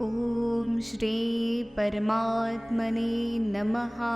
ओम श्री परमात्मने नमहा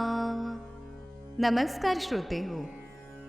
नमस्कार श्रोते हो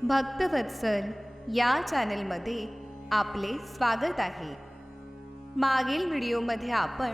भक्तवत्सल या चॅनलमध्ये आपले स्वागत आहे. मागील व्हिडिओमध्ये आपण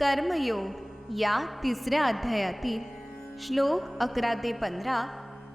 कर्मयोग या तिसऱ्या अध्यायातील श्लोक अकरा ते पंधरा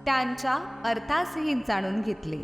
त्यांच्या अर्थासहित जाणून घेतले.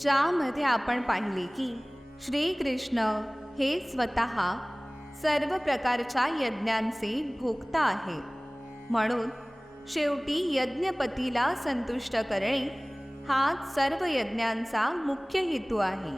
ज्यामध्ये आपण पाहिले की श्रीकृष्ण हे स्वतः सर्व प्रकारच्या यज्ञांचे भोक्ता आहे. म्हणून शेवटी यज्ञपतीला संतुष्ट करणे हा सर्व यज्ञांचा मुख्य हेतू आहे.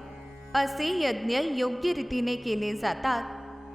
असे यज्ञ योग्य रीतीने केले जातात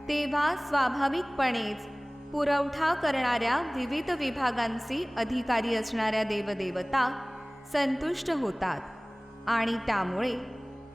तेव्हा स्वाभाविकपणेच पुरवठा करणाऱ्या विविध विभागांचे अधिकारी असणाऱ्या देवदेवता संतुष्ट होतात आणि त्यामुळे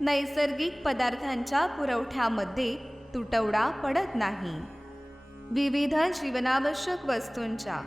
नैसर्गिक पदार्थांच्या पुरवठ्यामध्ये तुटवडा पडत नाही. विविध जीवनावश्यक वस्तूंच्या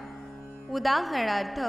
उदाहरणार्थ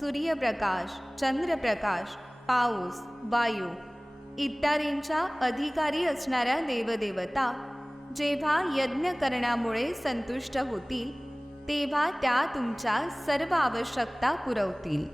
सूर्यप्रकाश चंद्रप्रकाश पाऊस वायू इत्यादींच्या अधिकारी असणाऱ्या देवदेवता जेव्हा यज्ञ करण्यामुळे संतुष्ट होतील तेव्हा त्या तुमच्या सर्व आवश्यकता पुरवतील.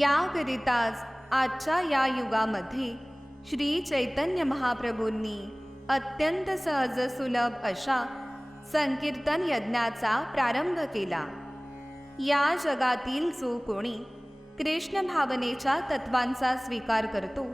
याकरिताच आजच्या या युगामध्ये श्री चैतन्य महाप्रभूंनी अत्यंत सहज सुलभ अशा संकीर्तन यज्ञाचा प्रारंभ केला. या जगातील जो कोणी कृष्ण भावनेच्या तत्वांचा स्वीकार करतो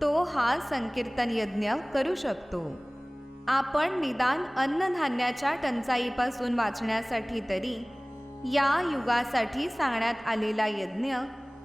तो हा संकीर्तन यज्ञ करू शकतो. आपण निदान अन्नधान्याच्या टंचाईपासून वाचण्यासाठी तरी या युगासाठी सांगण्यात आलेला यज्ञ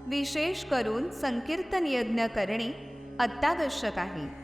विशेष करून संकीर्तन यज्ञ करणे अत्यावश्यक आहे.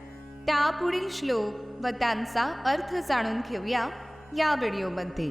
त्यापुढील श्लोक व त्यांचा अर्थ जाणून घेऊया या व्हिडिओमध्ये.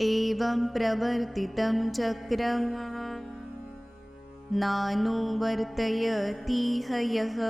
एवं प्रवर्तितं चक्रं नानुवर्तयतीह यः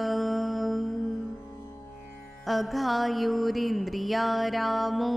अघायुरिन्द्रियारामो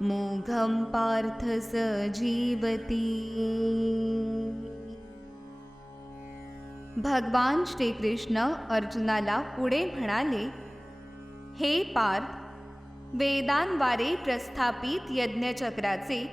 मोघं पार्थ स जीवती भगवान श्रीकृष्ण अर्जुनाला पुढे म्हणाले हे पार्थ वेदांद्वारे प्रस्थापित यज्ञचक्राचे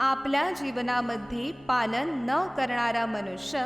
आपल्या जीवनामध्ये पालन न करणारा मनुष्य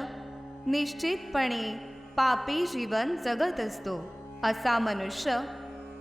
निश्चितपणे पापी जीवन जगत असतो असा मनुष्य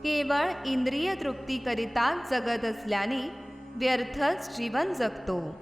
केवळ इंद्रिय तृप्तीकरिता जगत असल्याने व्यर्थच जीवन जगतो.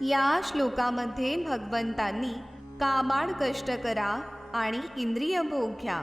या श्लोकामध्ये भगवंतांनी कामाड कष्ट करा आणि इंद्रिय भोग घ्या.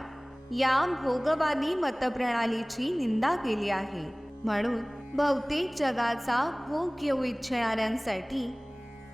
या भोगवादी मतप्रणालीची निंदा केली आहे. म्हणून बहुतेक जगाचा भोग घेऊ इच्छिणाऱ्यांसाठी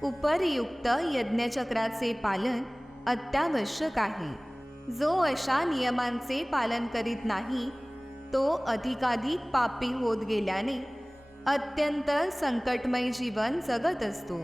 उपरयुक्त यज्ञचक्राचे पालन अत्यावश्यक आहे. जो अशा नियमांचे पालन करीत नाही तो अधिकाधिक पापी होत गेल्याने अत्यंत संकटमय जीवन जगत असतो.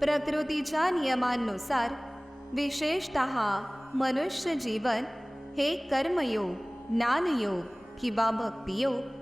प्रकृतीच्या नियमांनुसार विशेषत मनुष्य जीवन हे कर्मयोग ज्ञानयोग किंवा भक्तियोग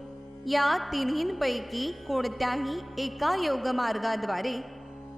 या तिन्हींपैकी कोणत्याही एका योगमार्गाद्वारे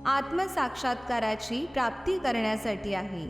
आत्मसाक्षात्काराची प्राप्ती करण्यासाठी आहे.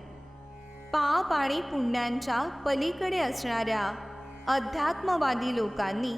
पाप आणि पुण्यांच्या पलीकडे असणाऱ्या अध्यात्मवादी लोकांनी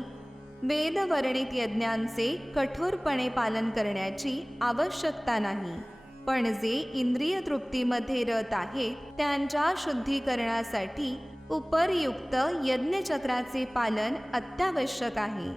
वेदवर्णित यज्ञांचे कठोरपणे पालन करण्याची आवश्यकता नाही. पण जे इंद्रिय तृप्तीमध्ये रत आहेत त्यांच्या शुद्धीकरणासाठी उपरयुक्त यज्ञचक्राचे पालन अत्यावश्यक आहे.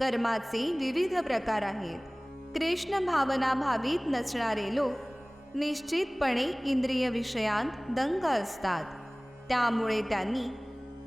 कर्माचे विविध प्रकार आहेत. कृष्ण भावना भावित नसणारे लोक निश्चितपणे इंद्रिय विषयांत दंग असतात. त्यामुळे त्यांनी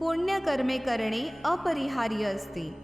पुण्यकर्मे करणे अपरिहार्य असते.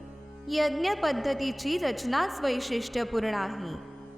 यज्ञ पद्धतीची रचनाच वैशिष्ट्यपूर्ण आहे.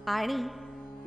आणि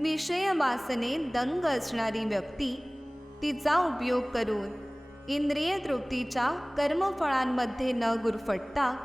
विषय वासने दंग असणारी व्यक्ती तिचा उपयोग करून इंद्रिय तृप्तीच्या कर्मफळांमध्ये न गुरफटता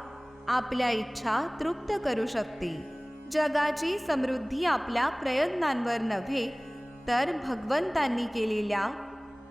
आपल्या इच्छा तृप्त करू शकते. जगाची समृद्धी आपल्या प्रयत्नांवर नव्हे तर भगवंतांनी केलेल्या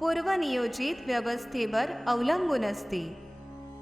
पूर्वनियोजित व्यवस्थेवर अवलंबून असते.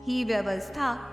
ही व्यवस्था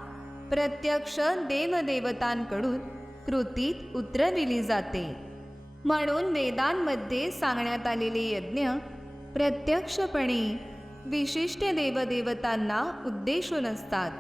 प्रत्यक्ष देवदेवतांकडून कृतीत उतरविली जाते. म्हणून वेदांमध्ये सांगण्यात आलेले यज्ञ प्रत्यक्षपणे विशिष्ट देवदेवतांना उद्देशून असतात.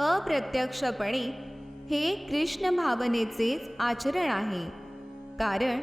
अप्रत्यक्षपणे हे कृष्ण भावनेचेच आचरण आहे. कारण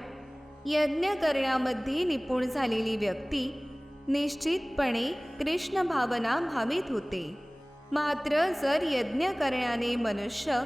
यज्ञ करण्यामध्ये निपुण झालेली व्यक्ती निश्चितपणे कृष्ण भावना भावित होते. मात्र जर यज्ञ करण्याने मनुष्य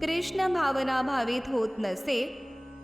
कृष्ण भावना भावित होत नसेल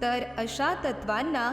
तर अशा तत्वांना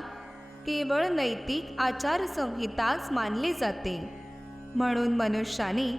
केवळ नैतिक आचारसंहिताच मानले जाते. म्हणून मनुष्याने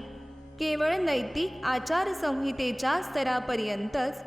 केवळ नैतिक आचारसंहितेच्या स्तरापर्यंतच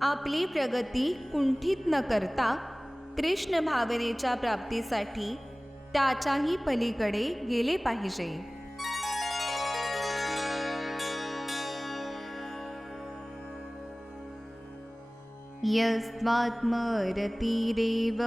आपली प्रगती कुंठित न करता कृष्ण भावनेच्या प्राप्तीसाठी त्याच्याही पलीकडे गेले पाहिजे. यस्त्वात्मरतिरेव।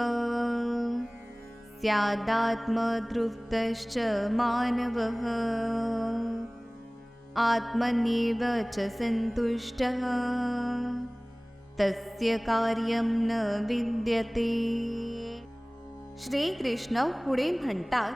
स्यादात्मतृप्तश्च मानवः। आत्मन्येव च सन्तुष्टः। तस्य कार्यं न विद्यते। श्रीकृष्ण पुढे म्हणतात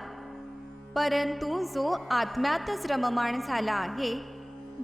परंतु जो आत्म्यातच रममाण झाला आहे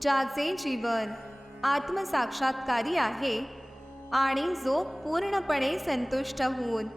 ज्याचे जीवन आत्मसाक्षात्कारी आहे आणि जो पूर्णपणे संतुष्ट होऊन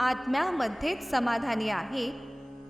आत्म्यामध्येच समाधानी आहे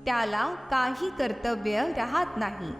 त्याला काही कर्तव्य राहत नाही.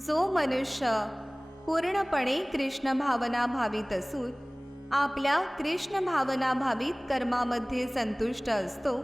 जो मनुष्य पूर्णपणे कृष्ण भावना भावित असून आपल्या कृष्ण भावना भावित कर्मामध्ये संतुष्ट असतो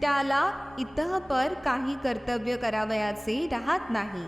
त्याला इतःपर काही कर्तव्य करावयाचे राहत नाही.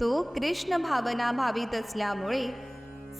तो कृष्ण भावना भावित असल्यामुळे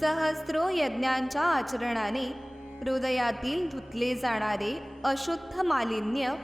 सहस्रो यज्ञांच्या आचरणाने हृदयातील धुतले जाणारे अशुद्ध मालिन्य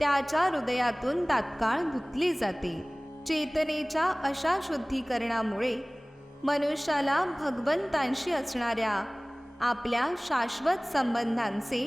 त्याच्या हृदयातून तात्काळ धुतले जाते. चेतनेच्या अशा शुद्धीकरणामुळे मनुष्याला भगवंतांशी असणाऱ्या आपल्या शाश्वत संबंधांचे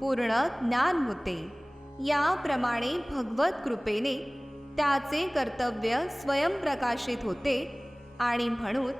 पूर्ण ज्ञान होते. याप्रमाणे भगवत कृपेने त्याचे कर्तव्य स्वयंप्रकाशित होते आणि म्हणून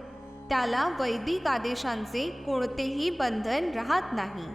त्याला वैदिक आदेशांचे कोणतेही बंधन राहत नाही.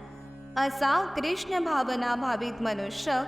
असा कृष्ण भावना भावित मनुष्य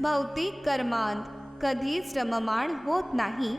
भौतिक कर्मांत कधीच रममाण होत नाही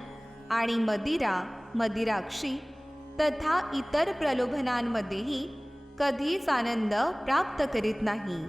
आणि मदिरा मदिराक्षी तथा इतर प्रलोभनांमध्येही कधीच आनंद प्राप्त करीत नाही.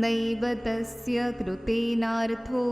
नैव तस्य कृतेनार्थो।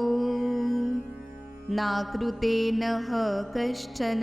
नाकृतेन ह कश्चन।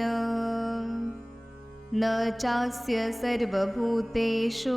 न चास्य सर्वभूतेषु।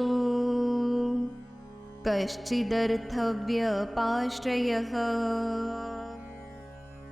कश्चिदर्थव्यपाश्रयः।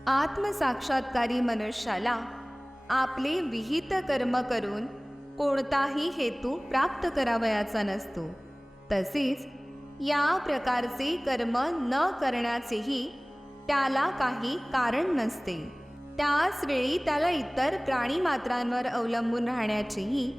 आत्मसाक्षात्कारी मनुष्याला आपले विहित कर्म करून कोणताही हेतू प्राप्त करावयाचा नसतो. तसेच या प्रकारचे कर्म न करण्याचेही त्याला काही कारण नसते. त्याच वेळी त्याला इतर प्राणीमात्रांवर अवलंबून राहण्याचीही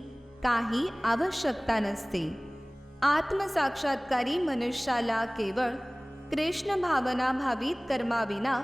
काही आवश्यकता नसते. आत्मसाक्षात्कारी मनुष्याला केवळ कृष्ण भावना भावित कर्माविना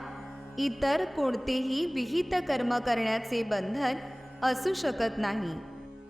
इतर कोणतेही विहित कर्म करण्याचे बंधन असू शकत नाही.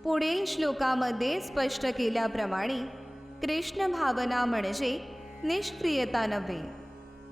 पुढे श्लोकामध्ये स्पष्ट केल्याप्रमाणे कृष्ण भावना म्हणजे निष्क्रियता नव्हे.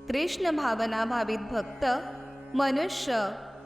कृष्ण भावना भावित भक्त मनुष्य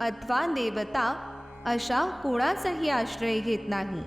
अथवा देवता अशा कोणाचाही आश्रय घेत नाही.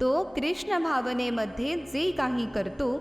तो कृष्ण भावनेमध्ये जे काही करतो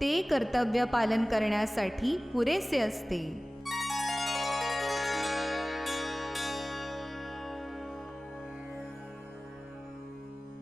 ते कर्तव्य पालन करण्यासाठी पुरेसे असते.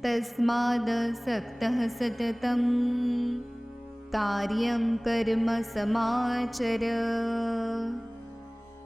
तस्मादसक्तः सततं कार्यं कर्म समाचर।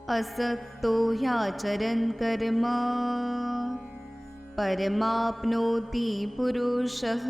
असक्तो ह्याचरन् कर्म। परमाप्नोती पुरुषः।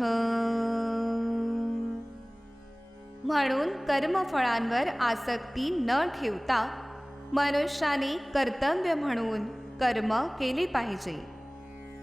म्हणून कर्मफळांवर आसक्ती न ठेवता मनुष्याने कर्तव्य म्हणून कर्म केले पाहिजे.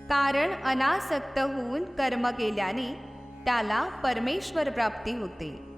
कारण अनासक्त होऊन कर्म केल्याने त्याला परमेश्वर प्राप्ती होते.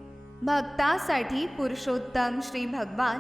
भक्तासाठी पुरुषोत्तम श्री भगवान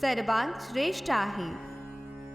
सर्वात श्रेष्ठ आहे.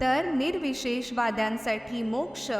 तर निर्विशेषवाद्यांसाठी मोक्ष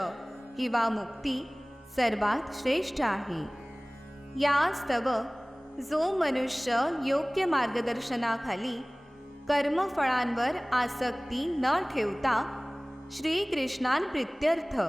किंवा मुक्ती सर्वात श्रेष्ठ आहे. यास्तव जो मनुष्य योग्य मार्गदर्शनाखाली कर्मफळांवर आसक्ती न ठेवता श्रीकृष्णांप्रित्यर्थ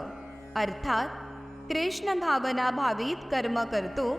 अर्थात कृष्ण भावना भावित कर्म करतो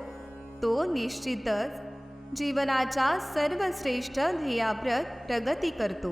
तो निश्चितच जीवनाच्या सर्वश्रेष्ठ ध्येयाप्रत प्रगती करतो.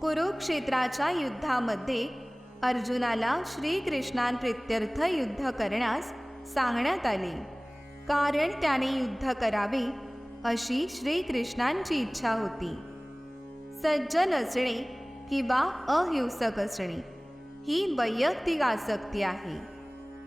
कुरुक्षेत्राच्या युद्धामध्ये अर्जुनाला श्रीकृष्णांप्रित्यर्थ युद्ध करण्यास सांगण्यात आले. कारण त्याने युद्ध करावे अशी श्रीकृष्णांची इच्छा होती. सज्जन असणे किंवा अहिंसक असणे ही वैयक्तिक आसक्ती आहे.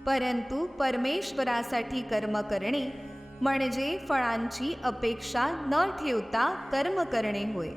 परंतु परमेश्वरासाठी कर्म करणे म्हणजे फळांची अपेक्षा न ठेवता कर्म करणे होय.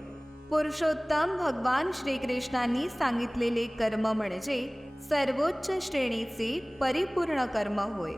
पुरुषोत्तम भगवान श्रीकृष्णांनी सांगितलेले कर्म म्हणजे सर्वोच्च श्रेणीचे परिपूर्ण कर्म होय.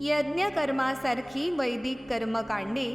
यज्ञ कर्मासारखी वैदिक कर्मकांडे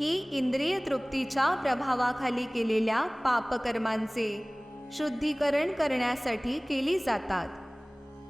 ही इंद्रिय तृप्तीच्या प्रभावाखाली केलेल्या पापकर्मांचे शुद्धीकरण करण्यासाठी केली जातात.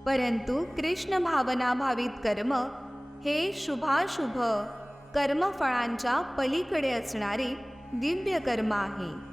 परंतु कृष्ण भावनाभावित कर्म हे शुभाशुभ कर्मफळांच्या पलीकडे असणारे दिव्य कर्म आहे.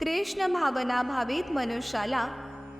कृष्ण भावना भावित मनुष्याला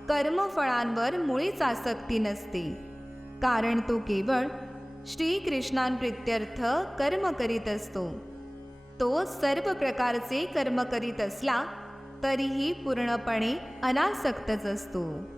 कर्मफळांवर मुळीच आसक्ती नसते. कारण तो केवळ श्रीकृष्णांप्रित्यर्थ कर्म करीत असतो. तो सर्व प्रकारचे कर्म करीत असला तरीही पूर्णपणे अनासक्तच असतो.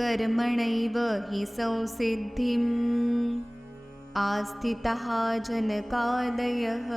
कर्मणैव हि संसिद्धिम् आस्थितः जनकादयः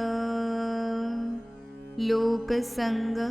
लोकसङ्गहमेवापि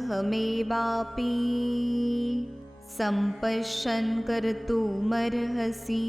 संपश्यन् कर्तुमर्हसि।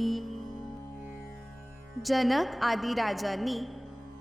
जनक आदी राजांनी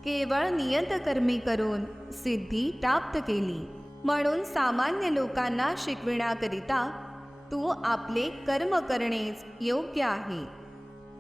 केवळ नियतकर्मी करून सिद्धी प्राप्त केली. म्हणून सामान्य लोकांना शिकविण्याकरिता तू आपले कर्म करणेच योग्य आहे.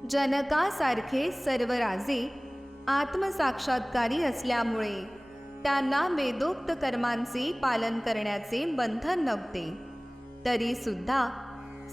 जनकासारखे सर्व राजे आत्मसाक्षात्कारी असल्यामुळे त्यांना वेदोक्त कर्मांचे पालन करण्याचे बंधन नव्हते. तरीसुद्धा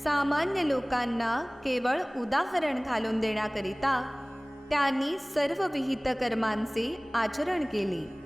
सामान्य लोकांना केवळ उदाहरण घालून देण्याकरिता त्यांनी सर्व विहित कर्मांचे आचरण केले.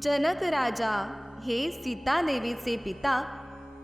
जनक राजा हे सीतादेवीचे पिता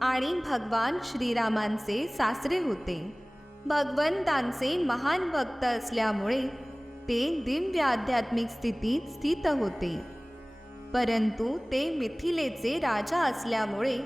आणि भगवान श्रीरामांचे सासरे होते. भगवंतांचे महान भक्त असल्यामुळे ते दिव्य आध्यात्मिक स्थितीत स्थित होते. परंतु ते मिथिलेचे राजा असल्यामुळे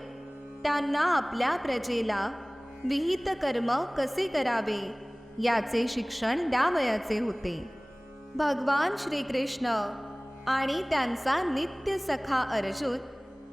त्यांना आपल्या प्रजेला विहित कर्म कसे करावे याचे शिक्षण द्यावयाचे होते. भगवान श्रीकृष्ण आणि त्यांचा नित्य सखा अर्जुन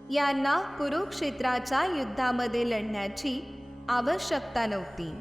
यांना कुरुक्षेत्राच्या युद्धामध्ये लढण्याची आवश्यकता नव्हती.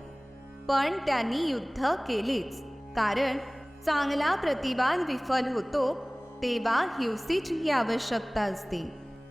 पण त्यांनी युद्ध केलेच. कारण चांगला प्रतिवाद विफल होतो तेव्हा हिवसीची ही आवश्यकता असते.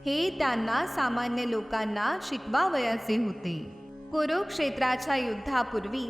हे त्यांना सामान्य लोकांना शिकवावयाचे होते. कुरुक्षेत्राच्या युद्धापूर्वी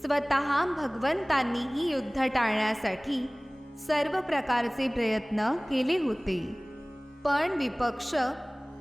स्वतः भगवंतांनीही युद्ध टाळण्यासाठी सर्व प्रकारचे प्रयत्न केले होते. पण विपक्ष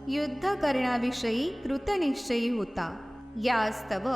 युद्ध करण्याविषयी कृतनिश्चयी होता. यास्तव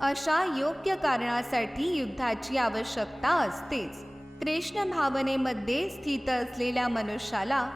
अशा योग्य कारणासाठी युद्धाची आवश्यकता असतेच. कृष्ण भावनेमध्ये स्थित असलेल्या मनुष्याला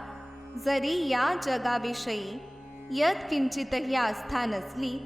जरी या जगाविषयी यत्किंचितही आस्था नसली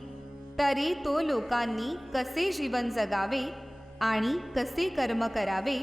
तरी तो लोकांनी कसे जीवन जगावे आणि कसे कर्म करावे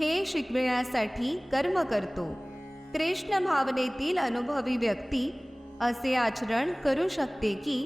हे शिकविण्यासाठी कर्म करतो. कृष्ण भावनेतील अनुभवी व्यक्ती असे आचरण करू शकते की?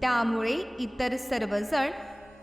त्यामुळे इतर सर्वजण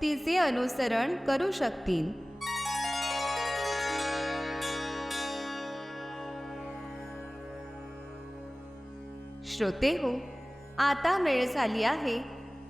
तिचे अनुसरण करू शकतील. श्रोते हो आता वेळ झाली आहे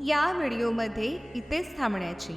या व्हिडिओमध्ये इथेच थांबण्याची.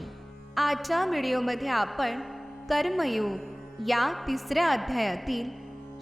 आजच्या व्हिडिओमध्ये आपण कर्मयोग या तिसऱ्या अध्यायातील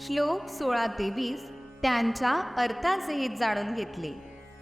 श्लोक सोळा ते वीस त्यांच्या अर्थासहित जाणून घेतले.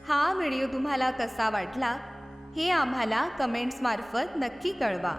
हा व्हिडिओ तुम्हाला कसा वाटला हे आम्हाला कमेंट्समार्फत नक्की कळवा.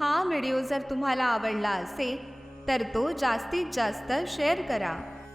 हा व्हिडिओ जर तुम्हाला आवडला असेल तर तो जास्तीत जास्त शेअर करा.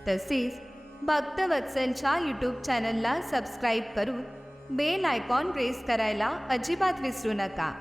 तसेच भक्तवत्सलच्या यूट्यूब चॅनलला सबस्क्राईब करून बेल आयकॉन प्रेस करायला अजिबात विसरू नका.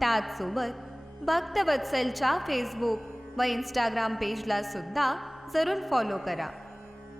त्याचसोबत भक्तवत्सलच्या फेसबुक व इंस्टाग्राम पेजला सुद्धा जरूर फॉलो करा.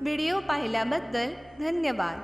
व्हिडिओ पाहिल्याबद्दल धन्यवाद.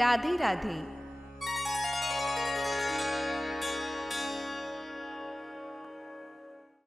राधे राधे.